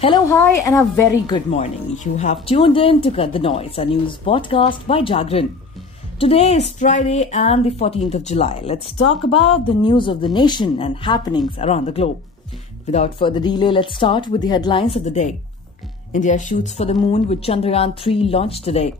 Hello, hi, and a very good morning. You have tuned in to Cut the Noise, a news podcast by Jagran. Today is Friday and the 14th of July. Let's talk about the news of the nation and happenings around the globe. Without further delay, let's start with the headlines of the day. India shoots for the moon with Chandrayaan 3 launched today.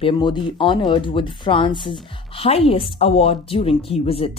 PM Modi honored with France's highest award during key visit.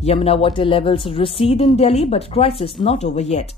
Yamuna water levels recede in Delhi, but crisis not over yet.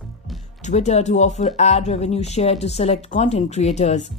Twitter to offer ad revenue share to select content creators.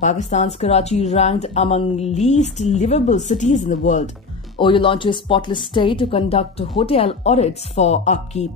Pakistan's Karachi ranked among least livable cities in the world. Oyo launches spotless stay to conduct hotel audits for upkeep.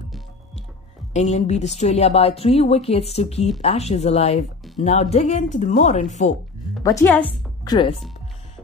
England beat Australia by three wickets to keep Ashes alive. Now dig into the more info. But yes, crisp.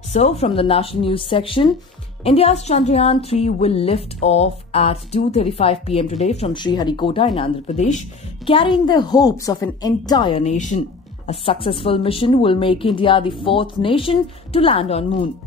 So, from the national news section, India's Chandrayaan 3 will lift off at 2:35 pm today from Sriharikota in Andhra Pradesh, carrying the hopes of an entire nation. A successful mission will make India the fourth nation to land on moon.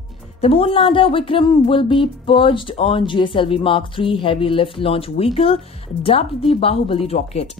The moon lander Vikram will be purged on GSLV Mark III heavy lift launch vehicle dubbed the Bahubali rocket.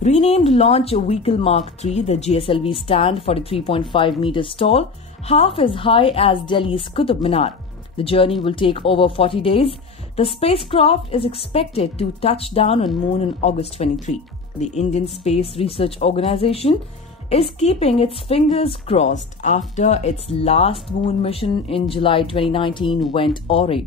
Renamed Launch Vehicle Mark III, the GSLV stand 43.5 meters tall, half as high as Delhi's Qutub Minar. The journey will take over 40 days. The spacecraft is expected to touch down on Moon in August 23. The Indian Space Research Organization is keeping its fingers crossed after its last moon mission in July 2019 went awry.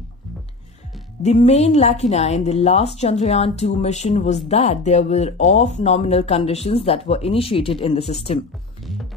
The main lacuna in the last Chandrayaan 2 mission was that there were off nominal conditions that were initiated in the system.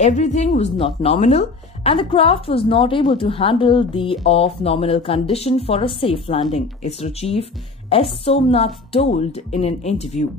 Everything was not nominal, and the craft was not able to handle the off nominal condition for a safe landing, ISRO chief S. Somnath told in an interview.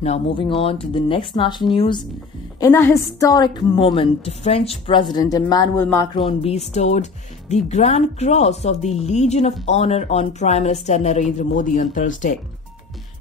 Now, moving on to the next national news. In a historic moment, French President Emmanuel Macron bestowed the Grand Cross of the Legion of Honor on Prime Minister Narendra Modi on Thursday.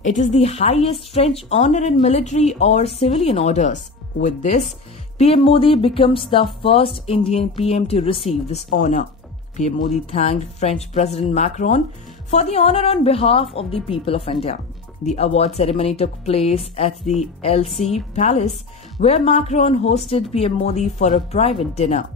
It is the highest French honor in military or civilian orders. With this, PM Modi becomes the first Indian PM to receive this honor. PM Modi thanked French President Macron for the honor on behalf of the people of India. The award ceremony took place at the Elysee Palace, where Macron hosted PM Modi for a private dinner.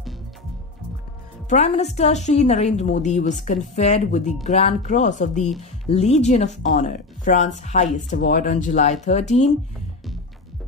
Prime Minister Sri Narendra Modi was conferred with the Grand Cross of the Legion of Honor, France's highest award, on July 13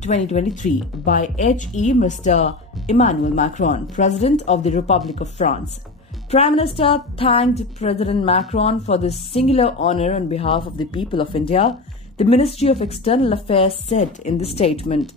2023 by H.E. Mr. Emmanuel Macron, President of the Republic of France. Prime Minister thanked President Macron for this singular honor on behalf of the people of India, the Ministry of External Affairs said in the statement.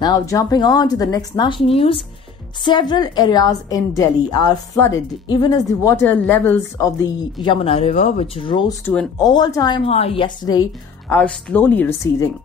Now, jumping on to the next national news. Several areas in Delhi are flooded even as the water levels of the Yamuna River, which rose to an all time high yesterday, are slowly receding.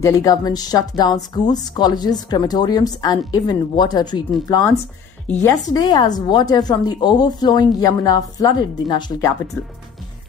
Delhi government shut down schools, colleges, crematoriums, and even water treatment plants yesterday as water from the overflowing Yamuna flooded the national capital.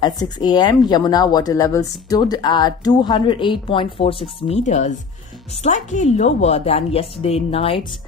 At 6 a.m., Yamuna water levels stood at 208.46 meters, slightly lower than yesterday night's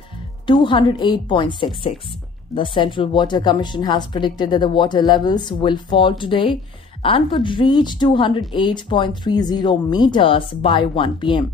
208.66. The Central Water Commission has predicted that the water levels will fall today and could reach 208.30 meters by 1 pm.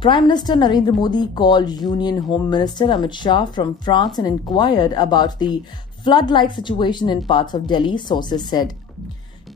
Prime Minister Narendra Modi called Union Home Minister Amit Shah from France and inquired about the flood like situation in parts of Delhi, sources said.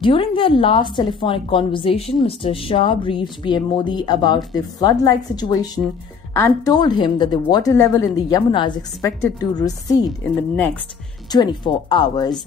During their last telephonic conversation, Mr. Shah briefed PM Modi about the flood like situation and told him that the water level in the Yamuna is expected to recede in the next 24 hours.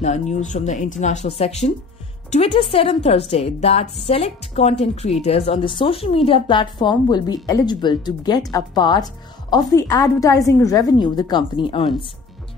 Now, news from the international section. Twitter said on Thursday that select content creators on the social media platform will be eligible to get a part of the advertising revenue the company earns.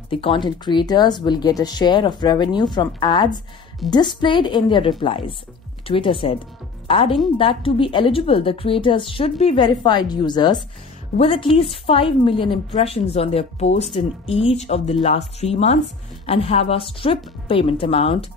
The content creators will get a share of revenue from ads displayed in their replies, Twitter said, adding that to be eligible, the creators should be verified users with at least 5 million impressions on their post in each of the last three months and have a Stripe payment amount.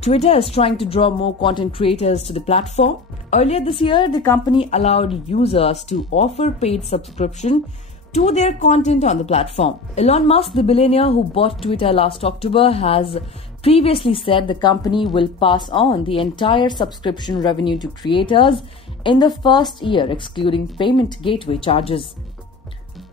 Twitter is trying to draw more content creators to the platform. Earlier this year, the company allowed users to offer paid subscription to their content on the platform. Elon Musk, the billionaire who bought Twitter last October, has previously said the company will pass on the entire subscription revenue to creators in the first year, excluding payment gateway charges.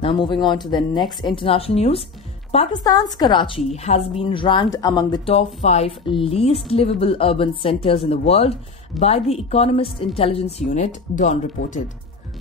Now, moving on to the next international news. Pakistan's Karachi has been ranked among the top five least livable urban centers in the world by the Economist Intelligence Unit, Dawn reported.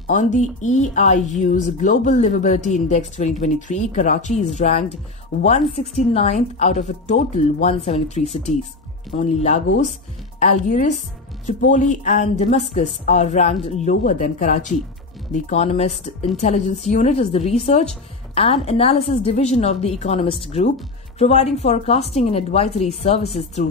On the EIU's Global Livability Index 2023, Karachi is ranked 169th out of a total 173 cities. Only Lagos, Algiers, Tripoli, and Damascus are ranked lower than Karachi. The Economist Intelligence Unit is the research and analysis division of the Economist Group, providing forecasting and advisory services through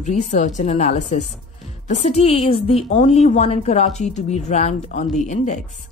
research and analysis. The city is the only one in Karachi to be ranked on the index.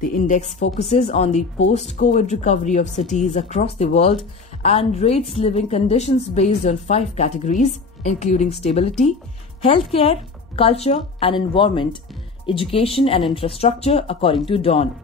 The index focuses on the post COVID recovery of cities across the world and rates living conditions based on five categories, including stability, healthcare, culture and environment, education and infrastructure, according to Dawn.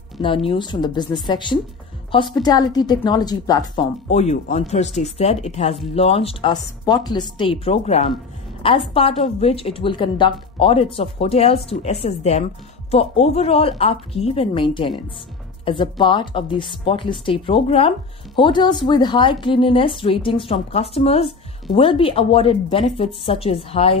Now, news from the business section. Hospitality Technology Platform, OYO, on Thursday said it has launched a spotless stay program, as part of which it will conduct audits of hotels to assess them for overall upkeep and maintenance. As a part of the Spotless Stay program, hotels with high cleanliness ratings from customers will be awarded benefits such as high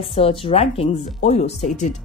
search rankings, OYO stated.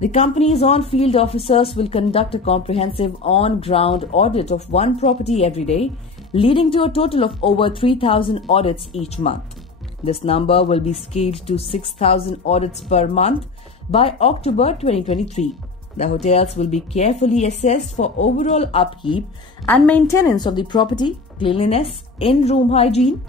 The company's on field officers will conduct a comprehensive on ground audit of one property every day, leading to a total of over 3,000 audits each month. This number will be scaled to 6,000 audits per month by October 2023. The hotels will be carefully assessed for overall upkeep and maintenance of the property, cleanliness, in room hygiene,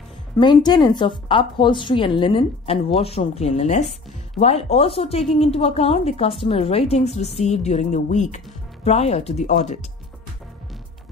maintenance of upholstery and linen, and washroom cleanliness, while also taking into account the customer ratings received during the week prior to the audit.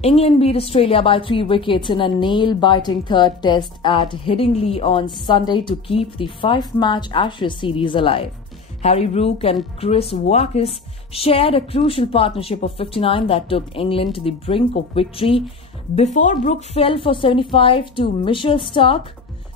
England beat Australia by three wickets in a nail biting third test at Headingley on Sunday to keep the five match Ashes series alive. Harry Brook and Chris Woakes shared a crucial partnership of 59 that took England to the brink of victory before Brook fell for 75 to Mitchell Starc.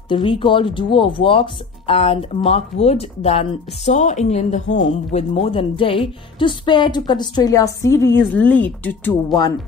The recalled duo of Woakes and Mark Wood then saw England home with more than a day to spare to cut Australia's series lead to 2 1.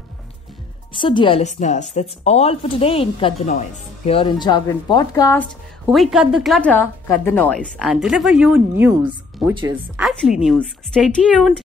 So, dear listeners, that's all for today in Cut the Noise. Here in Jagran Podcast, we cut the clutter, cut the noise, and deliver you news, which is actually news. Stay tuned.